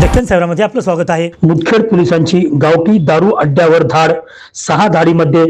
दक्षिण शहरामध्ये आपलं स्वागत आहे. मुदखेड पोलिसांची गावठी दारू अड्ड्यावर धाड. सहा धाडीमध्ये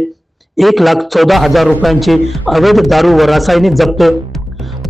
एक लाख चौदा हजार रुपयांचे अवैध दारू व रासायनिक जप्त.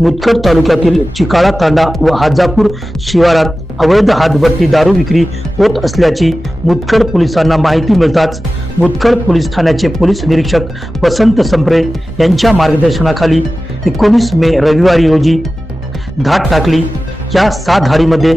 मुदखेड तालुक्यातील चिकाळा तांडा व हाजापूर शिवारात अवैध हातभट्टी दारू विक्री होत असल्याची मुदखेड पोलिसांना माहिती मिळताच मुदखेड पोलीस ठाण्याचे पोलीस निरीक्षक वसंत संप्रे यांच्या मार्गदर्शनाखाली एकोणीस मे रविवारी रोजी धाड टाकली. या सात धाडीमध्ये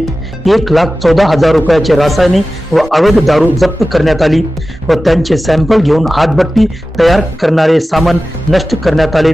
एक लाख चौदा हजार रुपयाचे रासायने व अवैध दारू जप्त करण्यात आली व त्यांचे सॅम्पल घेऊन हातभट्टी तयार करणारे सामान नष्ट करण्यात आले.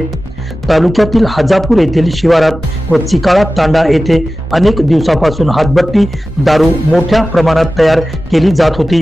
तालुक्यातील हजापूर येथील शिवारात व चिकाळा तांडा येथे अनेक दिवसापासून हातभट्टी दारू मोठ्या प्रमाणात तयार केली जात होती.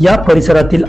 या परिसरातील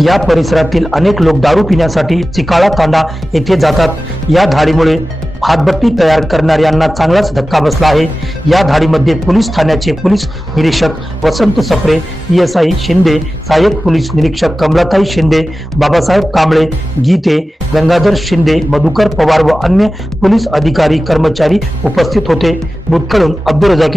या परिसरातील अनेक लोक दारू पिण्यासाठी चिकाळा तांडा येथे जातात. या धाडीमुळे हातभट्टी तयार करणाऱ्यांना चांगलाच धक्का बसला आहे. या धाडीमध्ये पोलीस ठाण्याचे पोलीस निरीक्षक Vasant Sapre P S I Shinde सहाय्यक पोलीस निरीक्षक कमलाताई शिंदे बाबासाहेब कांबळे गीते गंगाधर शिंदे मधुकर पवार व अन्य पोलीस अधिकारी कर्मचारी उपस्थित होते. मुतकडून अब्दुल रजाक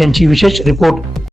यांची विशेष रिपोर्ट.